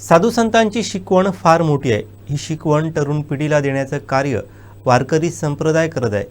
साधू संतांची शिकवण फार मोठी आहे. ही शिकवण तरुण पिढीला देण्याचं कार्य वारकरी संप्रदाय करत आहे.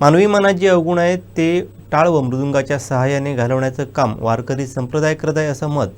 मानवी मनात जे अवगुण आहेत ते टाळ व मृदुंगाच्या सहाय्याने घालवण्याचं काम वारकरी संप्रदाय करत आहे असं मत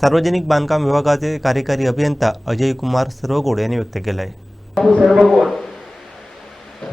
सार्वजनिक बांधकाम विभागाचे कार्यकारी अभियंता अजय कुमार सर्वगोड यांनी व्यक्त केलं आहे बापू सर्व कोण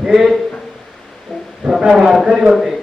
हे स्वतः वारकरी होते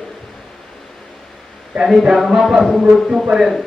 त्यांनी जन्मापासून मृत्यूपर्यंत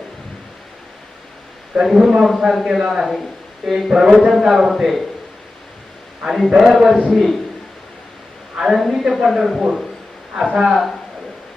कधीही मांसाहार केला नाही ते प्रवचनकार होते. आणि दरवर्षी आळंदी ते पंढरपूर असा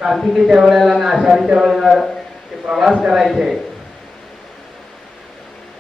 कार्तिकीच्या वेळेला आणि आषाढीच्या वेळेला ते प्रवास करायचे.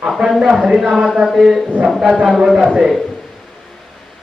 अखंड हरिनामाचा ते सप्ताह चालवत असे.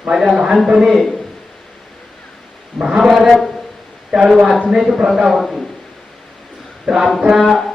माझ्या लहानपणी महाभारत त्यावेळी वाचण्याची प्रथा होती. तर आमच्या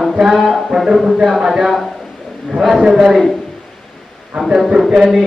आमच्या पंढरपूरच्या माझ्या घराशेजारी आमच्या चोट्यांनी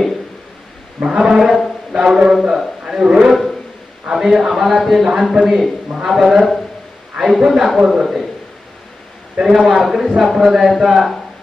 महाभारत लावलं होतं. आणि रोज आम्ही आम्हाला ते लहानपणी महाभारत ऐकून दाखवत होते. तर ह्या वारकरी संप्रदायाचा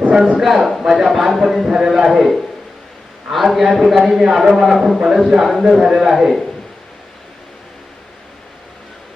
संस्कार माझ्या बालपणी झालेला आहे. आज या ठिकाणी मी आलो मला खूप मनस्वी आनंद झालेला आहे.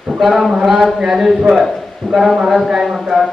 तुकाराम महाराज ज्ञानेश्वर तुकाराम महाराज काय म्हणतात?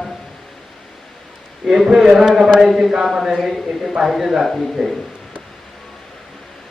येथे येरा गबाळायचे काम नव्हे येथे पाहिजे जातीचे.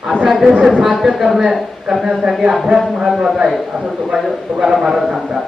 असा देश साध्य करण्या करण्यासाठी अभ्यास महत्त्वाचा आहे असं तुका तुकाराम महाराज सांगतात.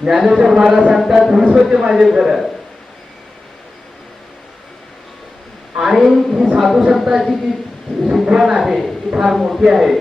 ज्ञानेश्वर महाराज सांगतात विश्वचे माझे घर आणि ही साधू संतांची जी शिकवण आहे ती फार मोठी आहे.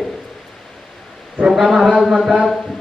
शोका महाराज म्हणतात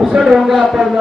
उसळ ढोंगा पण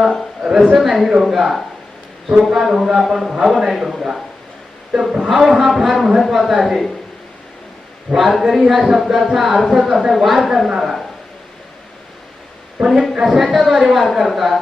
रस नाही ढोंगा शोका ढोंगा पण भाव नाही ढोंगा तर भाव हा फार महत्त्वाचा आहे. वारकरी ह्या शब्दाचा अर्थच असा वार करणारा. पण हे कशाच्या द्वारे वार करतात?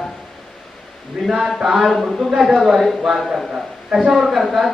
विना टाळ मृदुंगाच्या द्वारे वार करतात. कशावर करतात?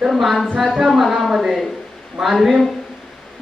तर माणसाच्या मनामध्ये मानवी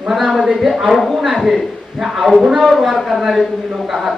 मनामध्ये जे अवगुण आहे ह्या अवगुणावर वार करणारे तुम्ही लोक आहात.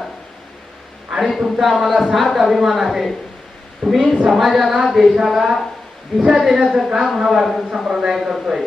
आणि तुमचा आम्हाला सात अभिमान आहे. तुम्ही समाजाला देशाला दिशा देण्याचं काम हा वारकरी संप्रदाय करतोय.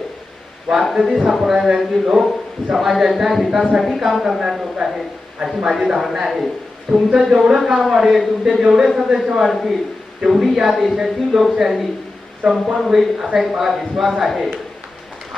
वारकरी संप्रदायातील लोक समाजाच्या हितासाठी काम करणारे लोक आहेत अशी माझी धारणा आहे. तुमचं जेवढं काम वाढेल तुमचे जेवढे सदस्य वाढतील तेवढी या देशाची लोकशाही संपन्न होईल असा एक मला विश्वास आहे.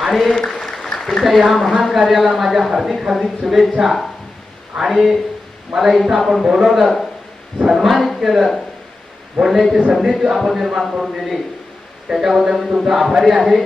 आणि तुमच्या या महान कार्याला माझ्या हार्दिक हार्दिक शुभेच्छा. आणि मला इथं आपण बोलवलं सन्मानित केलं बोलण्याची संधी जी आपण निर्माण करून दिली त्याच्याबद्दल मी तुमचा आभारी आहे.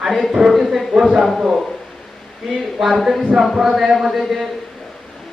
आणि एक छोटीस एक गोष्ट सांगतो की वारकरी संप्रदायामध्ये जे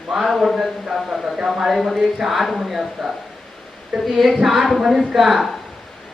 माळ ओढण्याचं काम करतात त्या माळेमध्ये एकशे आठ म्हणी असतात. तर ती एकशे आठ म्हणीच का?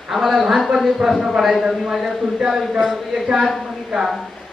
आम्हाला लहानपणी प्रश्न पडायचा मी माझ्या चुलत्याला विचारलं की एकशे आठ म्हणी का?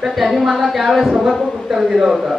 तर त्यांनी मला त्यावेळेस समर्पक उत्तर दिलं होतं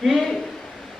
की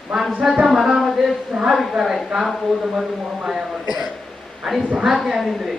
माणसाच्या मनामध्ये सहा विकार आहेत काम क्रोध मध मोह माया म्हणतात आणि सहा ज्ञानेंद्रे.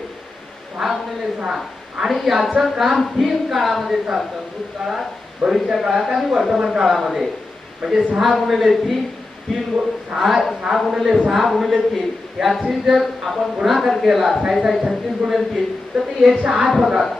सहा गुणिले सहा. आणि याचं काम तीन काळामध्ये चालतं. भूतकाळात भविष्य काळात आणि वर्तमान काळामध्ये. म्हणजे सहा गुणिले तीन तीन सहा सहा गुणिले सहा गुणिले तीन. याची जर आपण गुणाकार केला साई साई छत्तीस गुणिले तीन तर ते एकशे आठ होतात.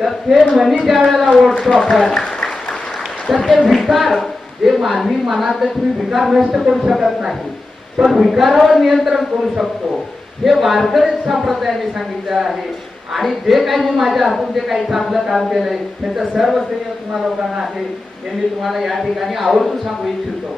तर ते मनी ज्या वेळेला ओढतो आपण तर ते विकार जे मानवी मनात तुम्ही विकार नष्ट करू शकत नाही. पण विकारावर नियंत्रण करू शकतो. हे वारकरी संप्रदायाने सांगितलं आहे. आणि जे काही मी माझ्या हातून जे काही चांगलं काम केलंय त्याचं सर्व श्रेय तुम्हा लोकांना आहे हे मी तुम्हाला या ठिकाणी आवर्जून सांगू इच्छितो.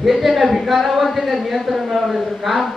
हे जे काही विकारावर जे काही नियंत्रण मिळवण्याचं काम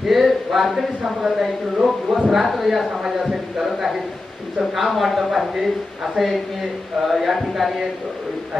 हे वारकरी संप्रदायाचे लोक दिवस रात्र या समाजासाठी करत आहेत. तुमचं काम वाढलं पाहिजे असं एक मी या ठिकाणी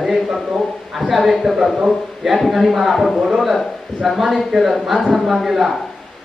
हे करतो आशा व्यक्त करतो. या ठिकाणी मला आपण बोलवलं सन्मानित केलं मान सन्मान दिला.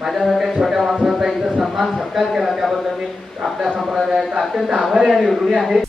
माझ्यासारख्या छोट्या माणसाचा इथं सन्मान सत्कार केला त्याबद्दल मी आपल्या संप्रदायाचा अत्यंत आभारी आणि ऋणी आहे.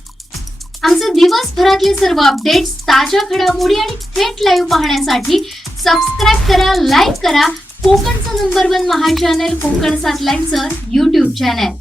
आमचे दिवसभरातले सर्व अपडेट्स ताज्या घडामोडी आणि थेट लाईव्ह पाहण्यासाठी सबस्क्राईब करा लाईक करा. कोकणचं नंबर वन महा चॅनल कोकण सात लाईनचं युट्यूब चॅनल